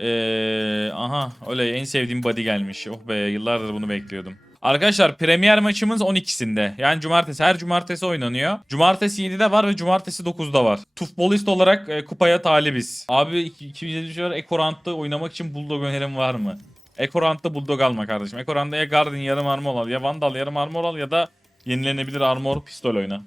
Ee, aha öyle en sevdiğim body gelmiş. Oh be yıllardır bunu bekliyordum. Arkadaşlar premier maçımız 12'sinde. Yani cumartesi her cumartesi oynanıyor. Cumartesi 7'de var ve cumartesi 9'da var. Tufbolist olarak e, kupaya talibiz. Abi 270 var Ekorant'ta oynamak için Bulldog önerim var mı? Ekorant'ta Bulldog alma kardeşim. Ekorant'ta ya Guardian yarım armor al ya Vandal yarım armor al ya da yenilenebilir armor pistol oyna.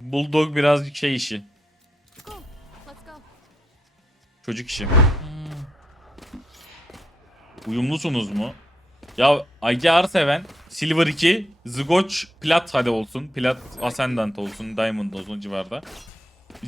Bulldog birazcık şey işi. Çocuk işi. Uyumlusunuz mu? Ya Agyar seven Silver 2 Zgoç Plat hadi olsun. Plat Ascendant olsun. Diamond olsun civarda.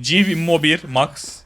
Jiv Immo 1 Max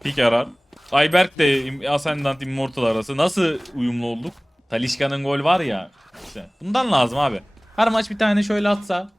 Pik arar. Ayberk de Ascendant Immortal arası. Nasıl uyumlu olduk? Talişka'nın gol var ya. işte bundan lazım abi. Her maç bir tane şöyle atsa.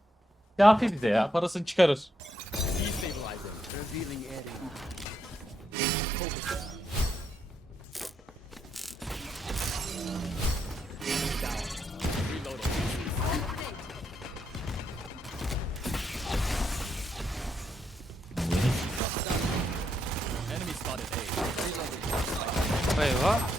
Kafi bize ya. Parasını çıkarır.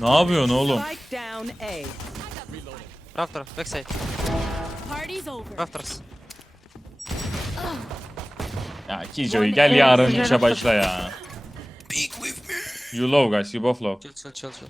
Ne yapıyorsun oğlum? Spike down A. Raptor, backside. Raptors. Ya Killjoy gel yarın işe başla ya. You low guys, you both low. Chill, chill, chill, chill.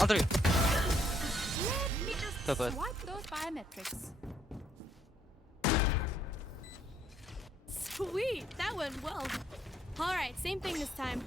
Under you. Let me just Top it. swipe those biometrics. Sweet, that went well. All right, same thing this time.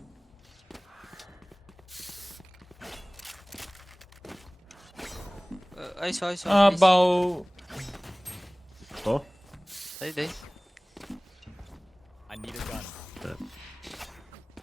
Uh, ice, ice, ice. About... Stop. They, they.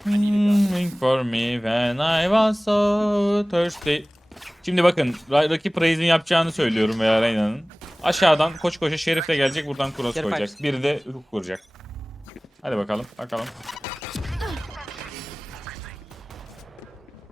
Waiting for me when I was so thirsty. Şimdi bakın ra- rakip Raze'in yapacağını söylüyorum veya Reyna'nın. Aşağıdan koş koşa Şerif de gelecek buradan cross koyacak. Biri de hook kuracak. Hadi bakalım bakalım.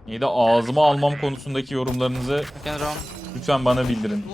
İyi de ağzıma almam konusundaki yorumlarınızı lütfen bana bildirin.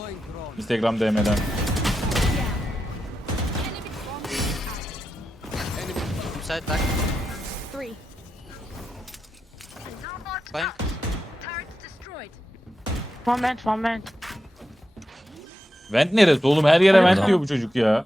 Instagram DM'den. Side back. Three. One vent, one vent. Vent neresi oğlum? Her yere vent diyor bu çocuk ya.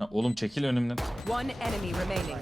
Ha, oğlum çekil önümden. One enemy remaining.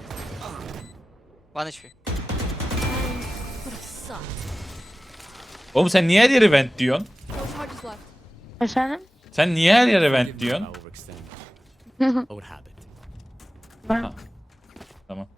One HP. Sucked. Oğlum sen niye her yere vent diyorsun? Efendim? Sen niye her yere vent diyorsun? Ben Tamam.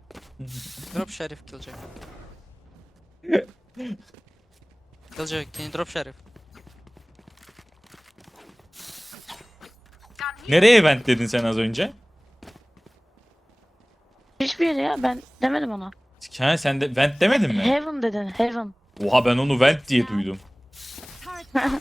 Drop Sheriff, Killjoy. Killjoy, can you drop Sheriff? Nereye vent dedin sen az önce? Ya ben demedim ona. Ha sen de vent demedin mi? Heaven dedin, heaven. Oha ben onu vent diye duydum.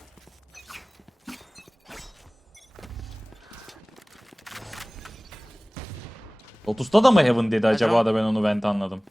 Lotus'ta da mı Heaven dedi acaba da ben onu vent anladım.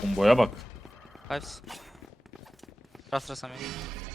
Komboya bak. Fives. I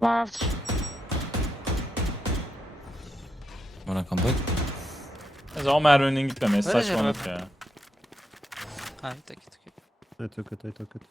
mean. One after. Wanna come back? Mesela o Merve'nin gitmemesi Öyle saçmalık ya. Ah, you take it, take it. I took it, I took it.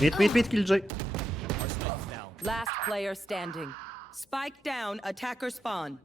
Wait, wait, wait, Killjoy. Last player standing. Spike down. Attacker spawn.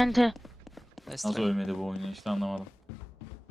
Nice Nasıl ölmedi bu oyunu işte anlamadım.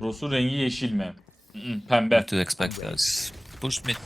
Ross'un rengi yeşil mi? Mm-mm, Pembe. To expect us. Push mid.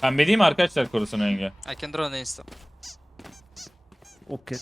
Pembe değil mi arkadaşlar korusun rengi? I can draw an insta. Okay.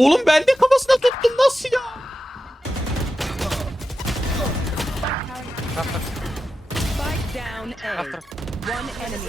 Oğlum ben de kafasına tuttum nasıl ya?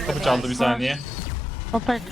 Kapı çaldı bir saniye. Operate.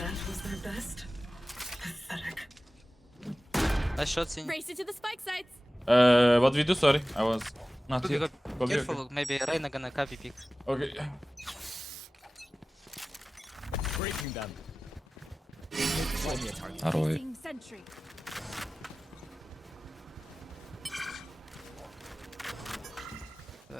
Nice shots in. Race to the spike sites. Uh, what we do? Sorry, I was not here. go. Careful, go. maybe Reyna gonna copy pick. Okay. Breaking them. Show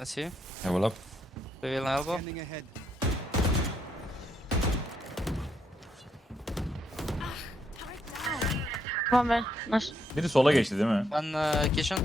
see. I will up. Reveal an elbow. One man. Nice. Biri sola geçti değil mi? One uh, kitchen.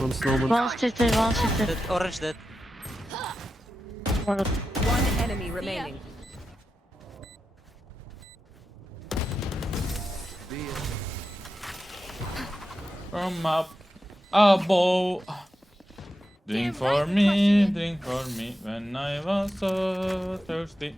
One snowman. One city, one city. Dead. Orange dead. One enemy remaining. From up above. Drink for me, drink for me when I was so thirsty.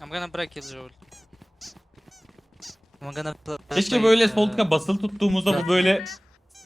I'm gonna break his rule. I'm gonna. Keşke böyle uh, sol tıka basılı tuttuğumuzda bu böyle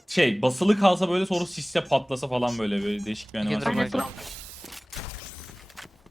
şey basılı kalsa böyle sonra sisse patlasa falan böyle böyle değişik bir animasyon.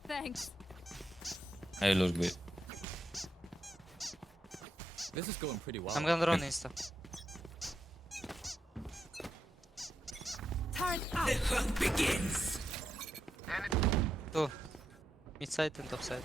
Thanks. I look. This is going pretty well. I'm gonna run insta. Turret out. Two. Mid side and top side.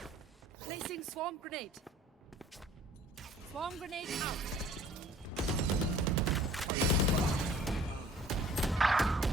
Placing swarm grenade. Swarm grenade out.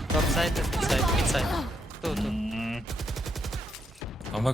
Top side and mid side. Mid side. Two, two. Hmm. Come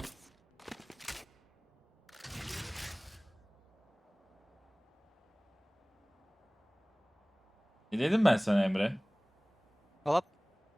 Ne dedim ben sana Emre? Up.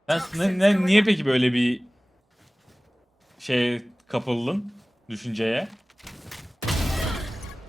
Sen ne, ne- niye peki böyle bir şey kapıldın düşünceye?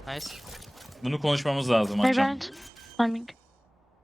Nice. Bunu konuşmamız lazım Hey akşam. vent. Timing.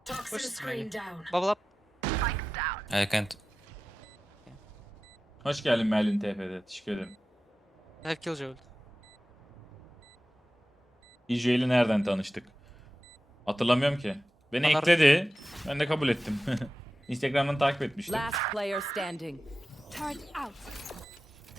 Push this maybe. Bubble up. I can't. Hoş geldin Merlin TF'de. Teşekkür ederim. Have killjoy. DJ ile nereden tanıştık? Hatırlamıyorum ki. Beni Onlar- ekledi. Ben de kabul ettim. Instagram'dan takip etmiştim. Last player standing. Turret out.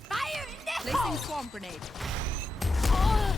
Fire in the Placing grenade.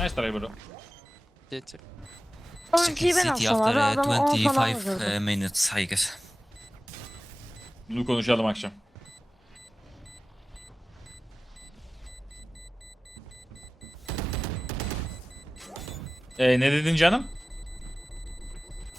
Nice try bro. Did Oyuncuyu ben City after uh, adamı 10 falan 25 vururdu. uh, minutes, I guess. Bunu konuşalım akşam. Ee, ne dedin canım?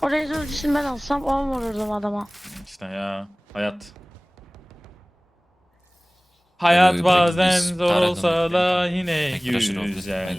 Oraya ultisini ben alsam 10 vururdum adama. İşte ya hayat. Hayat bazen zor olsa da yine güzel.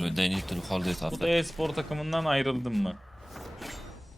Bu da e-spor takımından ayrıldım mı?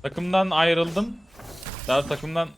Takımdan ayrıldım. Daha takımdan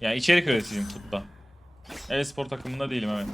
yani içerik üreticiyim FUT'ta. E-spor takımında değilim evet.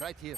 Right here.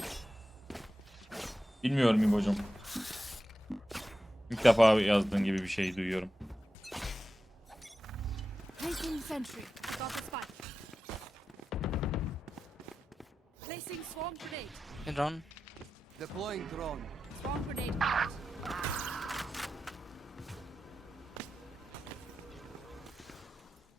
Bilmiyorum İbo'cum. İlk defa yazdığın gibi bir şey duyuyorum. Placing sentry. Got the spike. Placing swarm grenade. In run. Deploying drone. Swarm grenade out.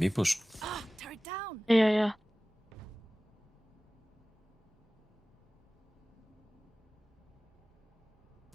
B push. Ah, turret down. Yeah yeah.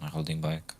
I'm holding back.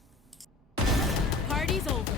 Party's over.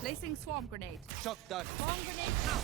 Placing swarm grenade. Shock dart. Swarm grenade out.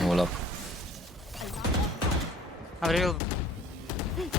I will up. I'm real.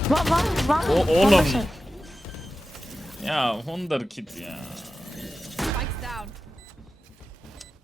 One one one. O one oğlum. backside. Ya Wonder Kid ya. Spikes down.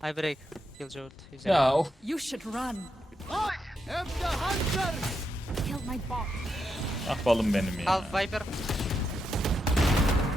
I break. Killjoy ult. Ya of. You should run. Kill my bot. Ah balım benim ya. Half Viper.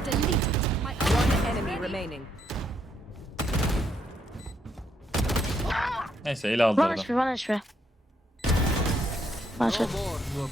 Delete my One enemy remaining. Neyse ele aldı One adam. HP, one HP. One shot.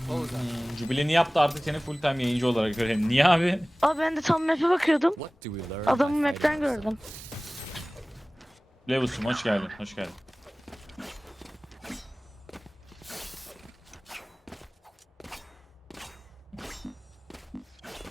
Hmm, Jubilee'ni yaptı artık seni full time yayıncı olarak göreyim. Niye abi? Aa ben de tam map'e bakıyordum. Adamı map'ten gördüm. Levus'um hoş geldin. Hoş geldin.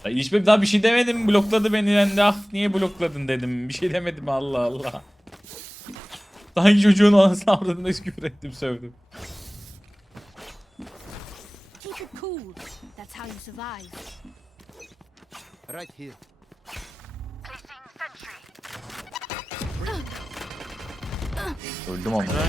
Ya hiçbir daha bir şey demedim blokladı beni ben de ah niye blokladın dedim bir şey demedim Allah Allah. Sanki çocuğun anasını avradını küfür ettim sövdüm. Keep it cool. That's how you survive. Right here. Öldüm ama. ya.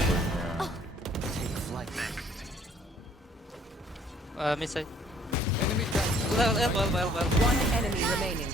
Uh, mid side. One enemy remaining.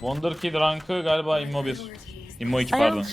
Wonder Kid rankı galiba Immo 1. Immo 2 Ay, pardon.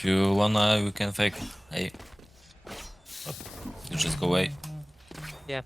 If you wanna, we can fake. Hey. You just go away. Yeah.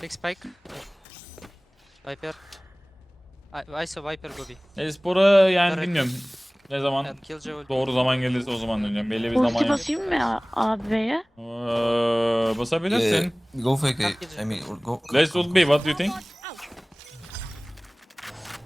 Big spike. Viper. I, I saw Viper go B. Espor'a yani Correct. bilmiyorum. Ne zaman And doğru zaman gelirse o zaman döneceğim. Belli bir zaman Ulti yok. basayım mı beye? Ee, basabilirsin. go fake. I mean, go. Let's ult B, what do you think?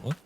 What?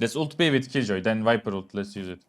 Let's ult B with Killjoy, then Viper ult, let's use it.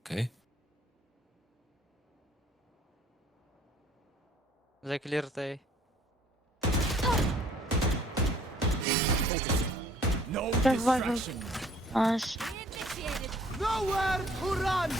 Okay. They cleared A. No distraction. Nice. Nowhere to run.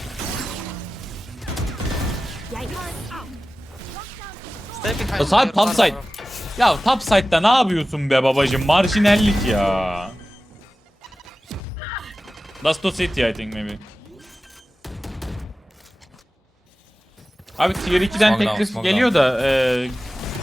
Stay behind. Aside, your top side. Ya top side'da ne yapıyorsun be babacım? Marjinallik ya. Last to city I think maybe. Abi tier 2'den Smack down, teklif smack geliyor da e,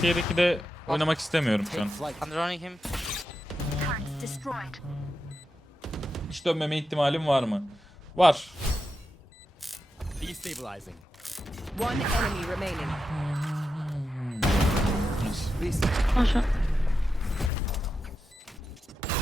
tier 2'de oynamak istemiyorum şu an. I'm running him. Destroyed. Hiç dönmeme ihtimalim var mı? Var. Destabilizing. One enemy remaining. Shot.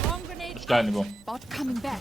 Bomb grenade. Hoş geldin bu. Bot coming back.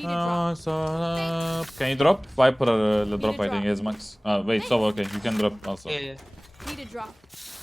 Need a drop. Can you drop? Viper uh, drop I think as max. Ah wait, so okay, you can drop also. Yeah, yeah. Need a drop.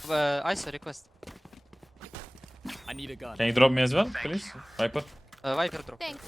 Uh, I saw request. I need a gun. Can you drop me as well, please? Viper. Uh, Viper drop. Thanks.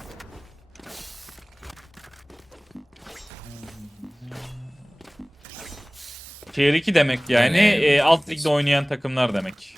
Tier 2 demek yani e, alt ligde oynayan takımlar demek.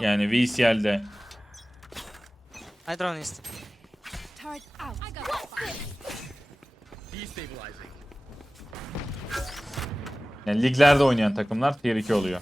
Yani VCL'de. I drone east. Turret out. I got What's this? Destabilizing. Yani liglerde oynayan takımlar tier 2 oluyor.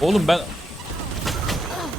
Oğlum ben...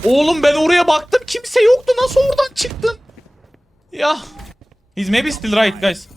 Oğlum ben oraya baktım kimse yoktu. Nasıl oradan çıktın? Ya. He's maybe still right guys.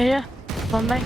Yeah, yeah. One bank.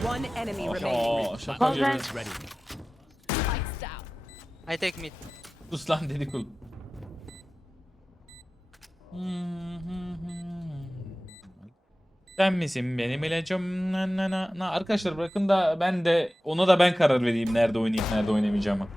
One enemy remaining. Aa, şaka One gibi. I take mid. Sus lan dedi kul. Sen misin benim ilacım? Na, na, na, na. Arkadaşlar bırakın da ben de ona da ben karar vereyim nerede oynayıp nerede oynamayacağımı.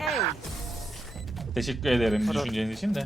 A. Teşekkür ederim düşünceniz için de.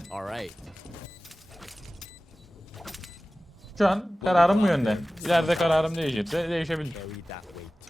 Şu an kararım bu yönde. İleride kararım değişirse değişebilir.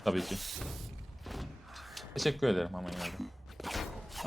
Tabii ki. Teşekkür ederim ama yine de.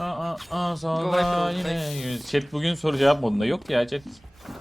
Aa, aa, sonra yine yüz- Chat bugün soru cevap modunda yok ya chat.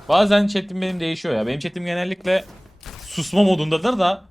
Bazen chatim benim değişiyor ya. Benim chatim genellikle susma modundadır da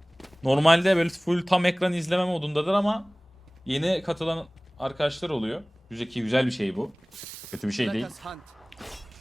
normalde böyle full tam ekran izleme modundadır ama yeni katılan arkadaşlar oluyor. Güzel ki güzel bir şey bu. Kötü bir şey değil.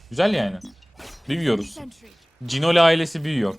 Güzel yani. Büyüyoruz. Cinoli ailesi büyüyor.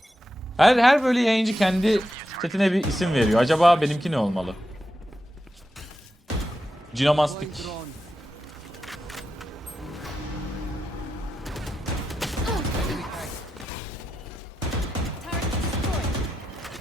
Her her böyle yayıncı kendi chatine bir isim veriyor. Acaba benimki ne olmalı? Cinomastik.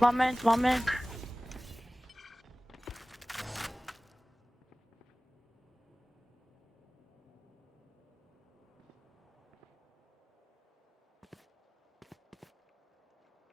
One man, one man.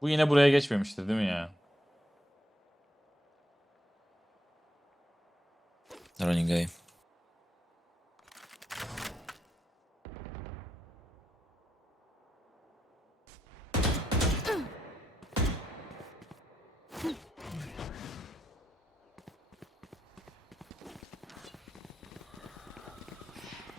Bu yine buraya geçmemiştir değil mi ya? Running A.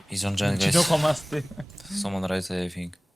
He's on gen, guys. Someone right I think.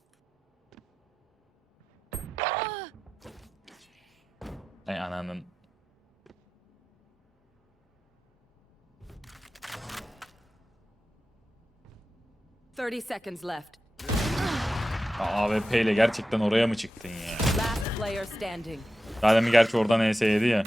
30 seconds. AWP ile gerçekten oraya mı çıktın ya? Last player gerçi oradan ES yedi ya.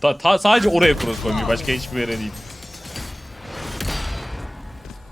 Ta, ta, sadece oraya cross koymuyor. Başka hiçbir yere değil.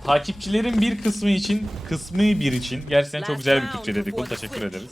Takipçilerin bir kısmı için, kısmı bir için. Gerçekten çok güzel bir Türkçe dedik. Onu teşekkür ederiz.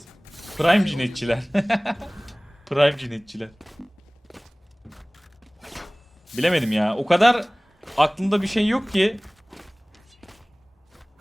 Prime cinetçiler. Prime cinetçiler. Bilemedim ya. O kadar aklımda bir şey yok ki.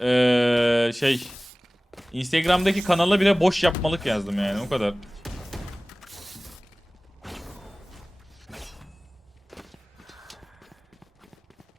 Ee, şey Instagram'daki kanala bile boş yapmalık yazdım yani o kadar.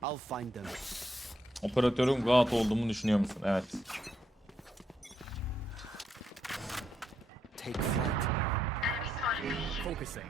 I'll find them. Operatörün rahat olduğumu düşünüyor musun? Evet. Take flight. Focusing.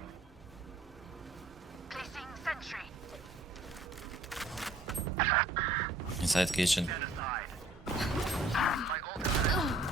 Inside kitchen.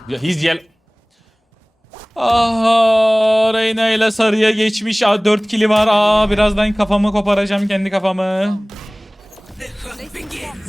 Ya Hizyel. Aha Reyna ile sarıya geçmiş. Aa, 4 kili var. Aa birazdan kafamı koparacağım kendi kafamı.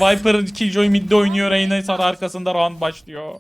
Viper Killjoy midde oynuyor. Reyna sarı arkasında round başlıyor.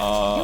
Aa.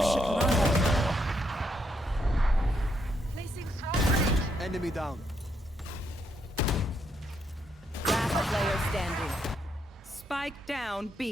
Placing swarm Enemy down. Last player standing. Spike down B.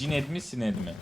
Cinet mi Sinet mi?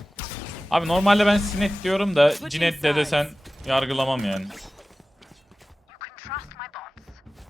Abi normalde ben Sinet diyorum da Cinet de desen yargılamam yani.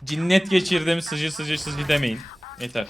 Cinnet geçirdim sıcı sıcı sıcı demeyin. Yeter.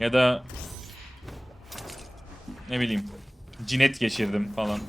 Ya da ne bileyim cinet geçirdim falan.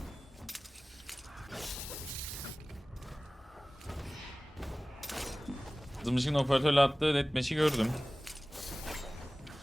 Zımcık'ın operatörle attığı netmeşi gördüm.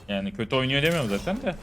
Yani kötü oynuyor demiyorum zaten de.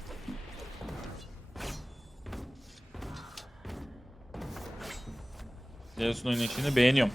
Zeus'un oynayışını beğeniyorum.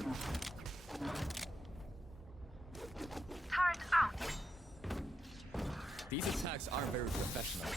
These attacks are very professional.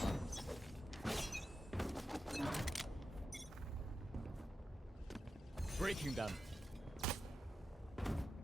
Breaking them.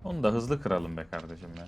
Onu da hızlı kıralım be kardeşim ya.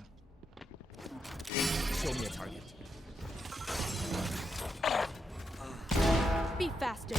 Show me a target. Be faster.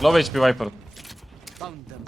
Low HP Viper. Found them.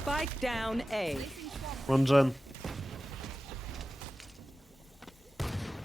Spike down A. One gen.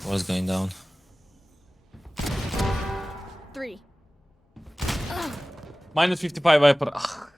What's going down? Three. Minus 55 Viper. Ah.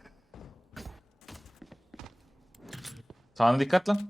Sağına dikkat lan.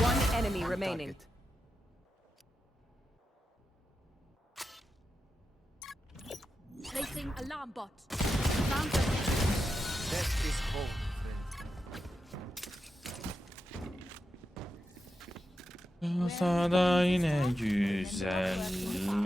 One enemy remaining. alarm bot. Alarm bot. Death is cold, friend. Sada yine güzel.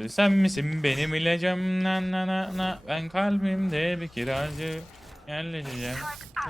Sen misin benim ilacım? Na na na na. Ben kalbimde bir kiracı. Yerleşeceğim.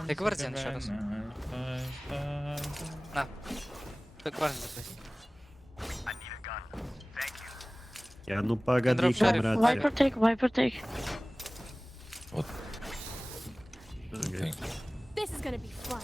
Tek var canı şurası. Quick one, please. Я ну погоди, Drop sheriff. камрад. Viper take, Viper take. game. This is gonna be fun.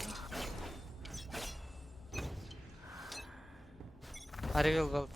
I reveal well.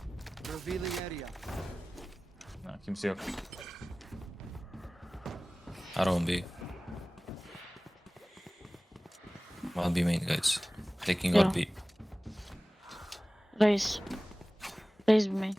Revealing area. Ha, kimse yok. Aron B. I'll be main guys. Taking yeah. out B. Raise. Raise main.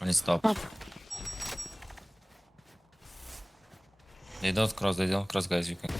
And stop. Up. They don't cross, they don't cross guys, you can.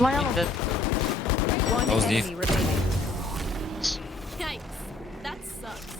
My ammo. Dead. One That was enemy deep. remaining. Yikes. That sucks.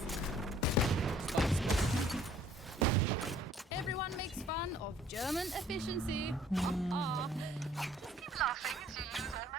Everyone makes fun of German efficiency. Ah.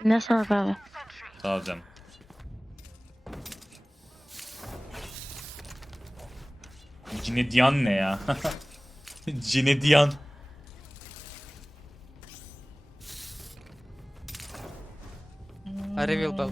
Ne sağlık abi. Sağ ol ne ya? Cinedian. I reveal well.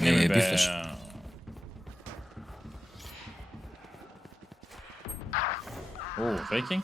Ne mi Ee, be bir flash. Oh, faking.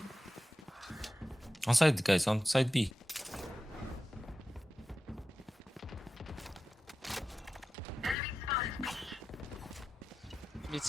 On side guys, on side B.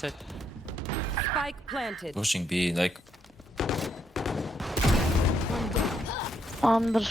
Mid side. Spike planted. Pushing B, like Under.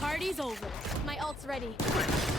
Party's over. My ult's ready.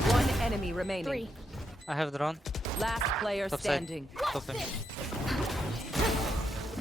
One enemy remaining. Three. I have drone. Last player Top standing. Top him.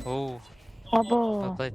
Oh, well Abo. played.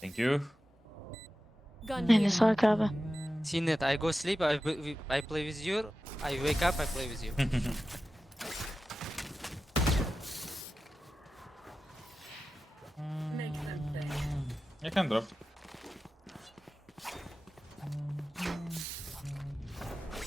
Thank you. Gun Ne here. sağlık abi. Seen it. I go sleep. I I play with you. I wake up. I play with you. You can drop.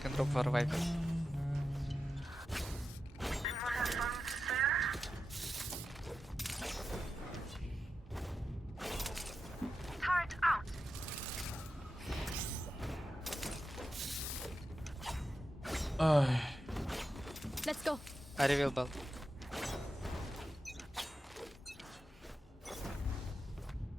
Can drop for Viper. Ay. Let's go. I reveal well.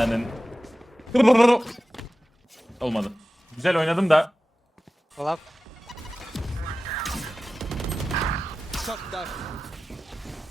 Ananın. Olmadı. Güzel oynadım da. Up.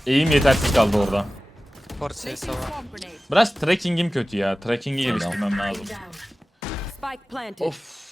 Eğim yetersiz kaldı orada. Biraz tracking'im kötü ya. Tracking'i geliştirmem lazım. Of.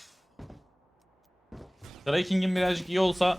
Tracking'im birazcık iyi olsa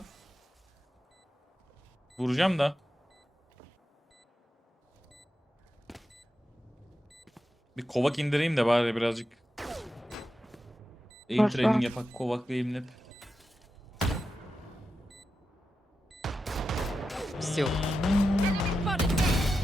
vuracağım da. Kovak indireyim de bari birazcık. Aim training yapak kovakla aimlep. Spotted.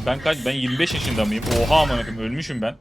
Ben kaç? Ben 25 yaşında mıyım? Oha amına koyayım ölmüşüm ben.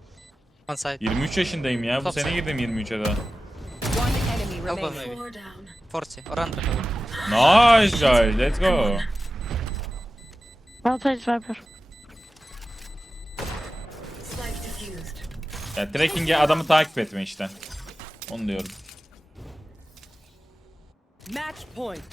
One side. 23 yaşındayım ya. Bu Top sene side. girdim 23'e daha. One enemy Elbow remaining. maybe. 40 or 100. Nice guys, let's go. Well played Viper. Ya tracking'e adamı takip etme işte. Onu diyorum. Match point.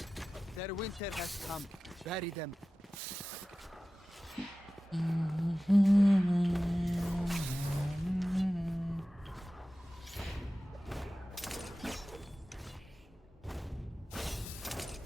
Their winter has come. Bury them.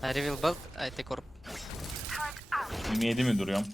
I reveal belt. I take orb. 27 mi duruyorum?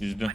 Üzdü.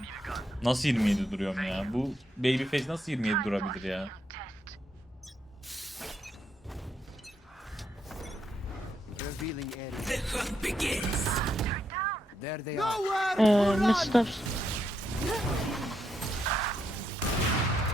Nasıl 27 duruyorum ya? Bu babyface nasıl 27 durabilir ya? Ee, mid steps.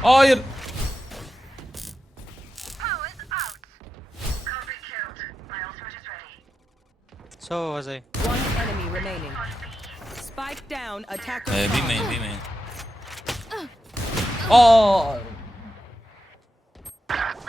Hayır. So was I. One enemy remaining. Spike down. Attacker. Uh, B spawn. main, B main. Aa.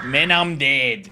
Man I'm dead.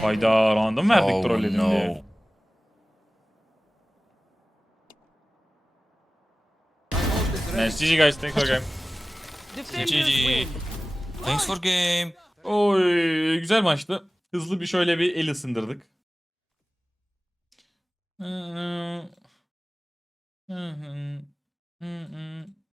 Hayda random verdik Oh trolledim no. diye. Nice GG guys thanks for game. GG. Thanks for game. Oy güzel maçtı. Hızlı bir şöyle bir el ısındırdık.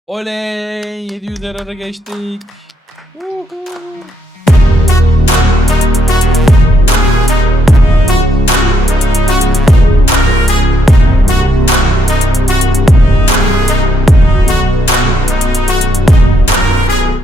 Oley 700 erara geçtik. Woohoo.